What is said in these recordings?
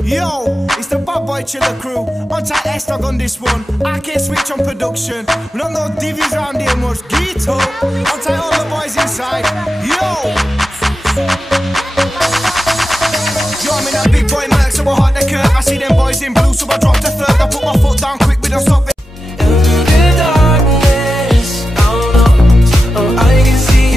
Yo, it's the bad boy chiller crew. On tight S dog on this one. I can't switch on production. We don't know divvies round here much. Get up. On tight all the boys inside.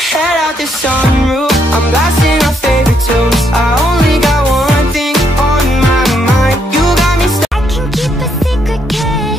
Head out the sunroof. I'm blasting our favorite tunes. I only got one thing on my mind. You got me stuck. I can keep a secret, kid.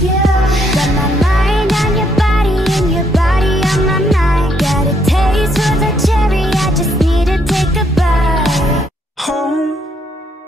Yeah. Got my mind on your body and your body on my mind. Got a taste for the cherry. I just need to take a bite. home,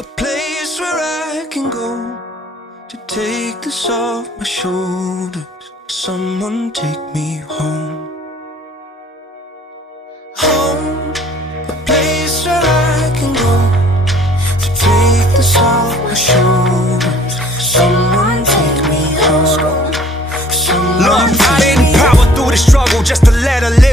a place where I can go to take this off my shoulders. Someone take me. Home, off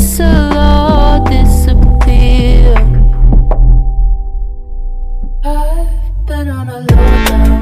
slow disappear. I've been on a low down,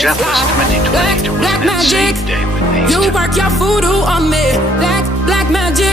Jealous 2020 to black magic. day with these You work your voodoo on me. Black, black magic.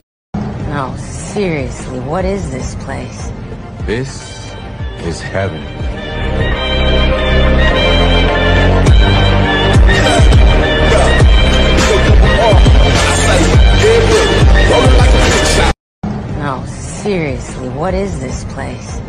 No, seriously, what is this place? This is heaven. No, seriously, what is this place?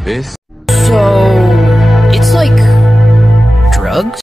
This So, it's like drugs?